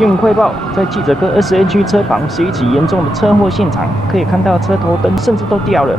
新闻汇报，在记者跟 S N 区车旁是一起严重的车祸现场，可以看到车头灯甚至都掉了。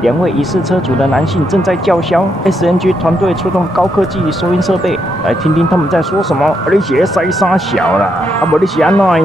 两位疑似车主的男性正在叫嚣，S N G 团队出动高科技收音设备，来听听他们在说什么。你鞋塞沙小啦？啊不，你是安怎？安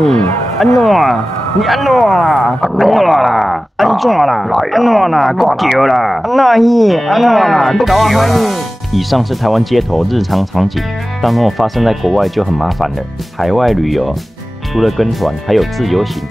怎？你安怎啦？安怎啦？安怎啦？安怎啦？不叫啦？安怎？安怎啦？不叫啦？以上是台湾街头日常场景，当若发生在国外就很麻烦了。海外旅游除了跟团，还有自由行，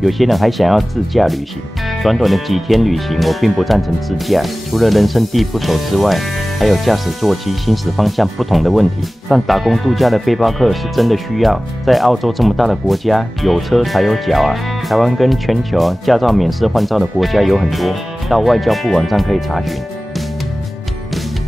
有些人还想要自驾旅行。短短的几天旅行，我并不赞成自驾。除了人生地不熟之外，还有驾驶座机、行驶方向不同的问题。但打工度假的背包客是真的需要。在澳洲这么大的国家，有车才有脚啊！台湾跟全球驾照免试换照的国家有很多，到外交部网站可以查询。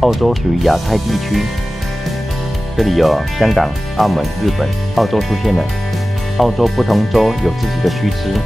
澳洲属于亚太地区，这里有香港、澳门、日本、澳洲出现了。澳洲不同州有自己的须知。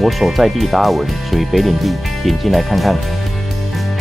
我所在地达尔文属于北领地，点进来看看。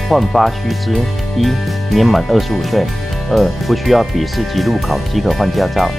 换发须知：一、年满二十五岁；二、不需要笔试及路考即可换驾照，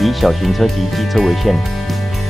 以小型车及机车为限；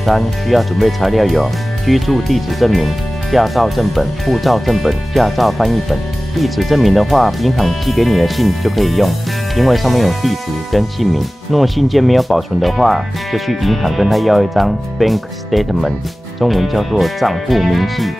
三、需要准备材料有居住地址证明、驾照正本、护照正本、驾照翻译本。地址证明的话，银行寄给你的信就可以用，因为上面有地址跟姓名。若信件没有保存的话，就去银行跟他要一张 bank statement。中文叫做账户明细，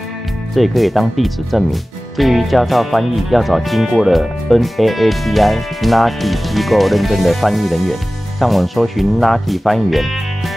这也可以当地址证明。至于驾照翻译，要找经过了 NAATI NATI 机构认证的翻译人员。上网搜寻 NATI 翻译员，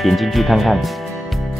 点进去看看，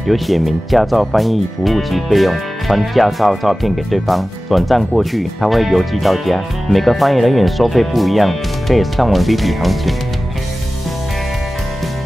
有写明驾照翻译服务及费用，传驾照照片给对方，转账过去，他会邮寄到家。每个翻译人员收费不一样，可以上网比比行情。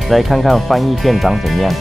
来看看翻译片长怎样。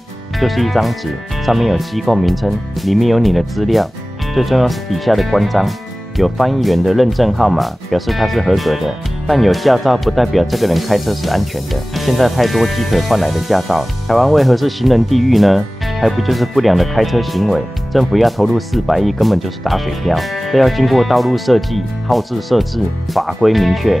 就是一张纸，上面有机构名称，里面有你的资料，最重要是底下的官章，有翻译员的认证号码，表示他是合格的。但有驾照不代表这个人开车是安全的。现在太多鸡腿换来的驾照，台湾为何是行人地狱呢？还不就是不良的开车行为？政府要投入四百亿，根本就是打水漂。这要经过道路设计、号志设置、法规明确，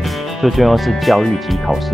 最重要是教育及考试，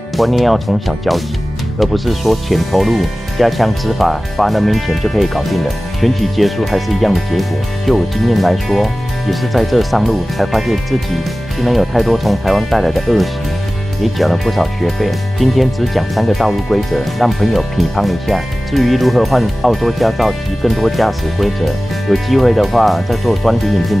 观念要从小教起，而不是说浅投入。加强执法，罚人民钱就可以搞定了。选举结束还是一样的结果。就我经验来说，也是在这上路才发现自己竟然有太多从台湾带来的恶习，也缴了不少学费。今天只讲三个道路规则，让朋友品尝一下。至于如何换澳洲驾照及更多驾驶规则，有机会的话再做专题影片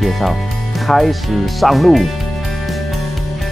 介绍。开始上路，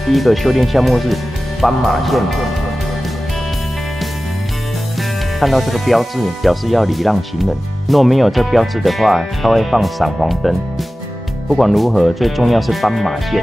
第一个修炼项目是斑马线。看到这个标志，表示要礼让行人。若没有这标志的话，它会放闪黄灯。不管如何，最重要是斑马线，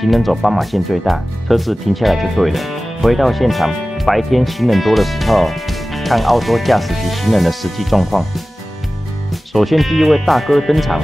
行人走斑马线最大，车子停下来就对了。回到现场，白天行人多的时候，看澳洲驾驶及行人的实际状况。首先，第一位大哥登场，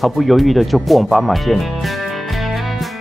毫不犹豫的就过斑马线，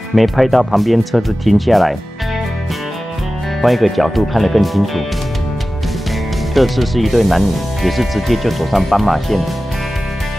没拍到旁边车子停下来，换一个角度看得更清楚。这次是一对男女，也是直接就走上斑马线，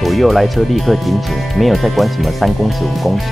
左右来车立刻停止，没有再管什么三公尺五公尺。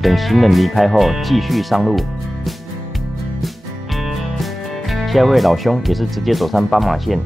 等行人离开后，继续上路。下一位老兄也是直接走上斑马线，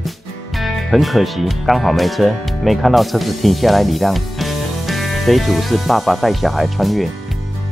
很可惜，刚好没车，没看到车子停下来礼让。这一组是爸爸带小孩穿越，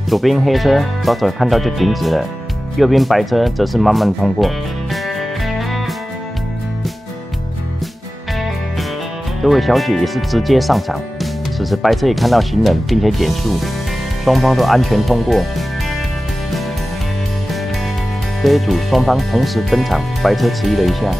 左边黑车早早看到就停止了。右边白车则是慢慢通过。这位小姐也是直接上场，此时白车也看到行人，并且减速，双方都安全通过。这一组双方同时登场，白车迟疑了一下，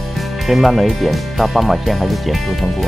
偏慢了一点，到斑马线还是减速通过。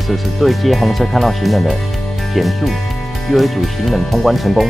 此时对接红车看到行人的减速，又一组行人通关成功，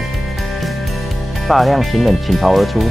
大量行人倾巢而出。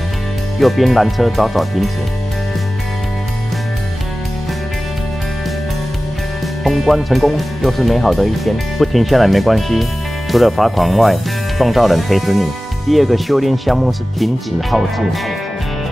右边蓝车早早停止，通关成功，又是美好的一天。不停下来没关系，除了罚款外，撞到人赔死你。第二个修炼项目是停止号志，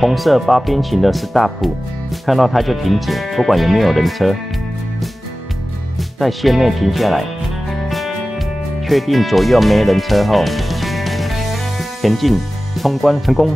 红色八边形的 stop，看到它就停止，不管有没有人车，在线内停下来。确定左右没人车后，前进，通关成功。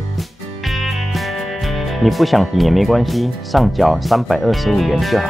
你不想停也没关系，上缴三百二十五元就好。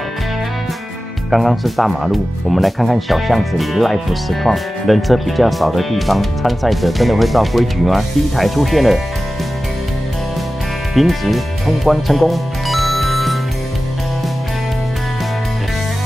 刚刚是大马路，我们来看看小巷子里 live 实况。人车比较少的地方，参赛者真的会照规矩吗？第一台出现了，停止，通关成功。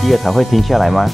第二台会停下来吗？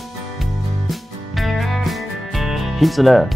停止了，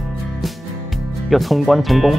又通关成功。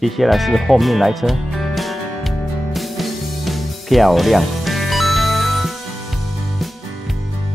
接下来是后面来车，漂亮。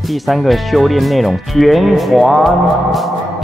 第三个修炼内容圆环，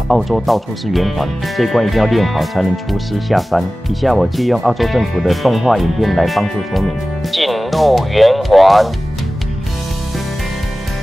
澳洲到处是圆环，这关一定要练好才能出师下山。以下我借用澳洲政府的动画影片来帮助说明。进入圆环，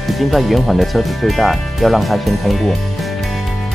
已经在圆环的车子最大，要让它先通过。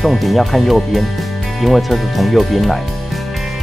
重点要看右边，因为车子从右边来。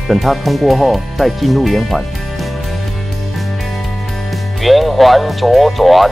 等它通过后，再进入圆环。圆环左转。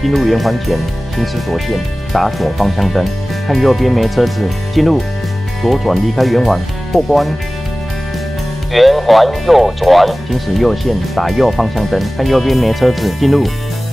进入圆环前，行驶左线，打左方向灯，看右边没车子，进入，左转离开圆环，过关。圆环右转，行驶右线，打右方向灯，看右边没车子，进入，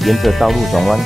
沿着道路转弯，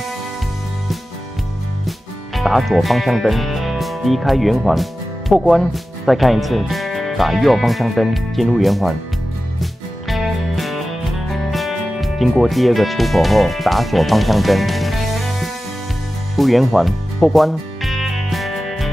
打左方向灯，离开圆环，过关。再看一次，打右方向灯，进入圆环。经过第二个出口后，打左方向灯。出圆环破关，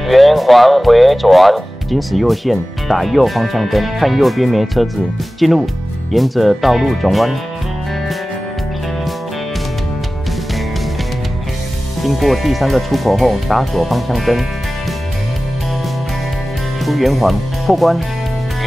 圆环回转，行驶右线，打右方向灯，看右边没车子，进入，沿着道路转弯，经过第三个出口后，打左方向灯，出圆环破关，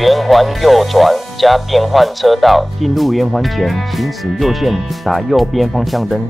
圆环右转加变换车道，进入圆环前，行驶右线，打右边方向灯，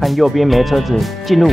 看右边没车子，进入。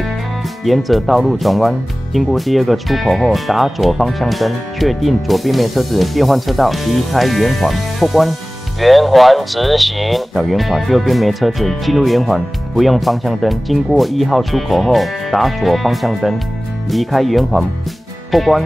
沿着道路转弯，经过第二个出口后，打左方向灯，确定左边没车子，变换车道，离开圆环，破关。圆环直行，小圆环，右边没车子，进入圆环，不用方向灯。经过一号出口后，打左方向灯，离开圆环，破关。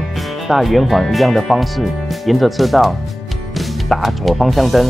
大圆环一样的方式，沿着车道，打左方向灯，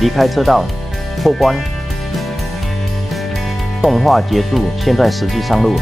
离开车道，破关。动画结束，现在实际上路。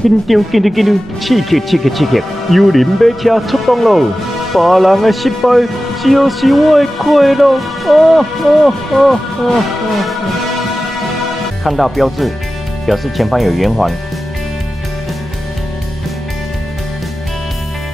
紧张，紧张，紧张！刺激，刺激，刺激！幽灵马车出动喽！别人的失败就是我的快乐！啊啊啊啊啊！看到标志，表示前方有圆环。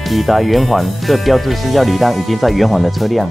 抵达圆环，这标志是要礼让已经在圆环的车辆。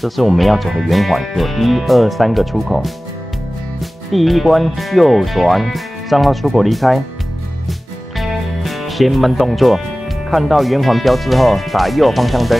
这是我们要走的圆环，有一二三个出口。第一关右转，三号出口离开。先慢动作，看到圆环标志后打右方向灯，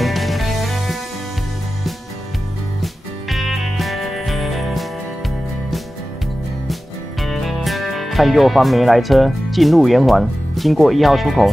看右方没来车，进入圆环，经过一号出口，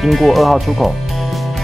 经过二号出口，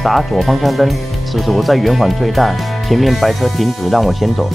打左方向灯。此时我在圆环最大，前面白车停止，让我先走。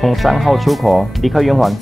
从三号出口离开圆环，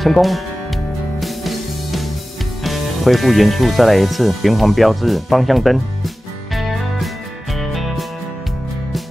成功！恢复元素，再来一次圆环标志，方向灯，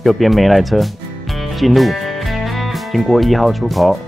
右边没来车，进入，经过一号出口，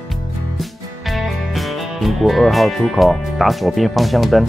经过二号出口，打左边方向灯，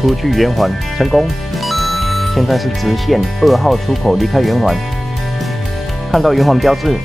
出去圆环，成功！现在是直线二号出口离开圆环，看到圆环标志，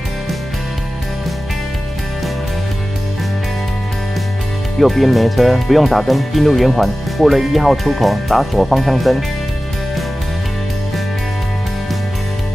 右边没车，不用打灯，进入圆环，过了一号出口，打左方向灯，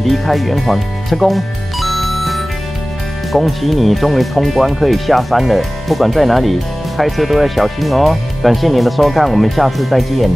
离开圆环，成功！恭喜你，终于通关，可以下山了。不管在哪里，开车都要小心哦。感谢你的收看，我们下次再见。